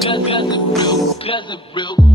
Glass, glass, real. glass, glass, real. glass,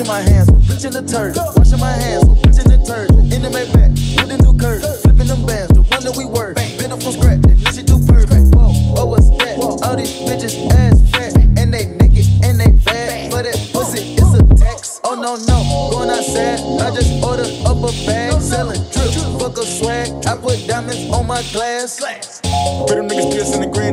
Washing my hands with bitch in the detergent. Washing my hands with bitch in the detergent. In the Maybach, with the new curtain. Flipping them bands, the one that we work. Been up from scratch, and this shit do perfect. Whoa, oh what's that? All these bitches ass fat, and they naked and they bad. But that pussy is a tax. Oh no no, going outside. I just ordered up a bag, selling drip, fuck a swag. I put diamonds on my glass. Them niggas piss in the green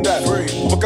dot.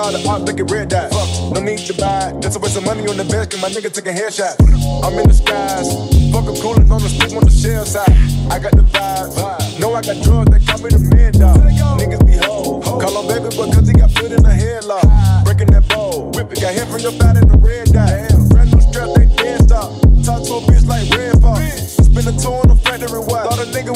Fuck all the art, make it red dot. No need to buy. That's a waste of money on the bench, cause my nigga took a headshot. I'm in the skies. Fuck a coolin' on the stick on the shell side. I got the vibe. Know I got drugs that call me the man dog. Niggas be hoes. Call on baby, but cause he got put in a headlock. Breaking that bowl. Whip it. Got hit from your thigh in the red dot. Brand new strap, they dead stop. Talk to a bitch like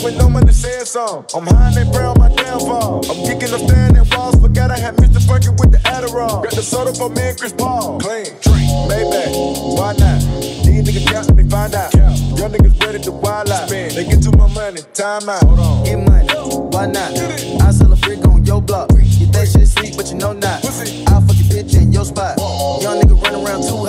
Thought a nigga with no money said something. I'm high and on my downfall. I'm kicking up standing walls. Forgot I had Mr. Perkin with the Adderall. Got the soda for me and Chris Paul. Clean, drink, Maybach. Why not? These niggas let me find out. Young niggas ready to wild out. They get to my money, time out. Hold on. Get money, why not? I sell a freak on your block. You think shit sweet, but you know not. I'll fuck your bitch in your spot. Young nigga run around too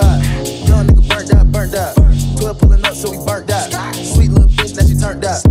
hot. Young nigga burnt out, burnt out. 12 pulling up, so we burnt out. Sweet little bitch, now she turned out.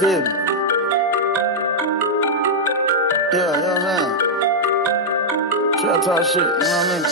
Feel me? Yeah, you know what I'm saying? Trap talk shit, you know what I mean?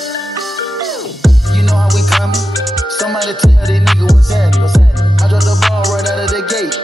You know how we coming? Somebody tell that nigga what's happening. What's happening? I dropped the ball right out of the gate.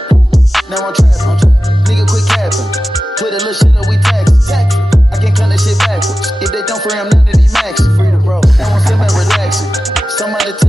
Now I'm trapping. Trappin'. Nigga, quit capping. Put a little shit up, we tax. tax I can't count that shit backwards. If they don't free, I'm none of these maxes. Free the bro. Now I'm sitting back relaxing. Somebody tell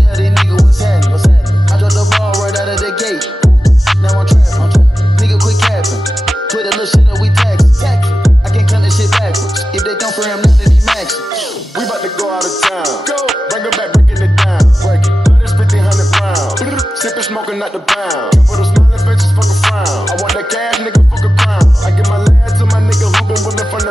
out the pound.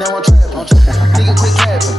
Now I'm trapping. Nigga quit capping.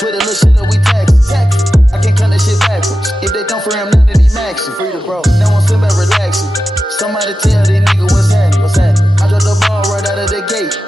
Put a little shit up, we tax it. I can't count that shit backwards. If they don't free him, none of these maxing. Free the bro. Now I'm sitting back relaxing. Somebody tell that nigga what's happening. What's happening? I dropped the ball right out of the gate.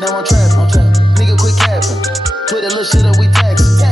Now I'm trapping. Nigga quit capping. Put a little shit up, we tax it.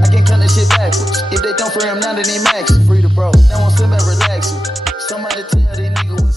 I can't count that shit backwards. If they don't free him, none of these maxing. Free the bro. Now I'm sitting back relaxing. Somebody tell that nigga. What's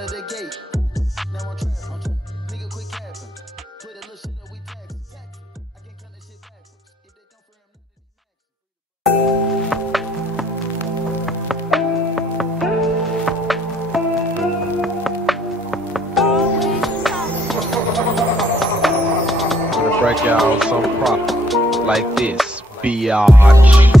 break y'all some proper like this. Biatch.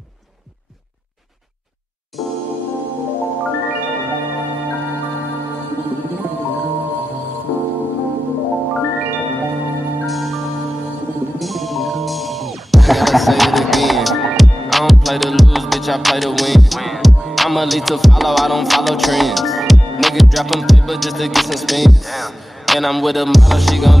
With a model, she gon'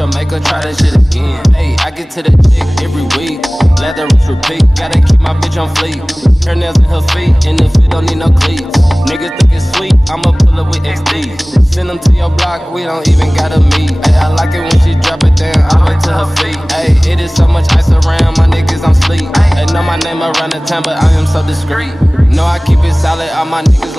your maker, try that shit again. Hey, I get to the chick every week. Leather repeat, gotta keep my bitch on fleek. Her nails in her feet, and if it don't need no cleats. Niggas think it's sweet, I'ma pull up with XD. Send them to your block, we don't even gotta meet. Hey, I like it when she drop it down, the way to her feet. Hey, it is so much ice around, my niggas I'm sleep. They know my name around the town, but I am so discreet. No, I keep it solid, all my niggas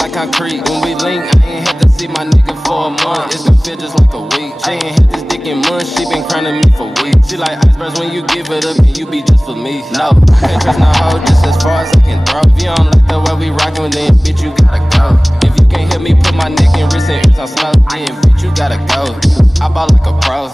like concrete. When we link, I ain't had see my nigga for a month. It's gonna feel just like a week. She ain't hit this dick in months, she been crowning me for weeks. She like icebergs when you give it up, and you be just for me. No, I can't trust no hoe just as far as I can throw. If you don't like the way we rockin', then bitch, you gotta go. If you can't hear me put my neck and wrist and ears on smoke, then bitch, you gotta go. I ball like a pro,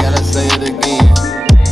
gotta say it again.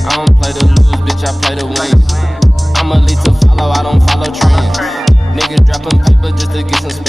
I don't play to lose, bitch, I play to win. I'm lead to follow, I don't follow trends. Niggas dropping paper just to get some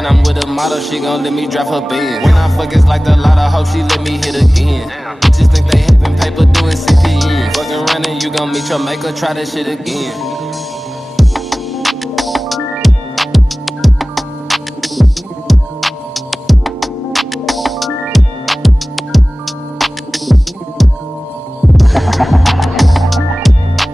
And I'm with a model, she gon' let me drop her bin. When I fuck, it's like the lot, I hope she let me hit again. Bitches think they having paper doing CPN. Fucking running, you gon' meet your maker, try that shit again.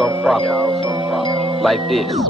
Some proper. Like this.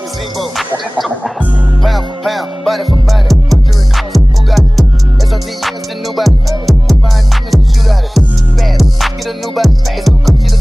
call me Zebo. pound for pound, body for body. Mercury who got it? You the new body. We buying demons to shoot at it. Get a new body. Gonna the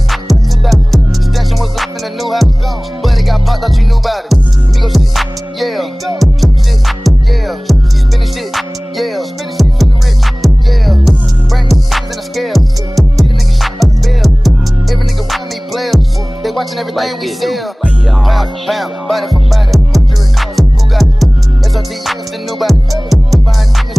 2000. Was up in new house. But it got popped out, you knew about it.